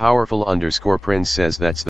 Powerful underscore prince says that's the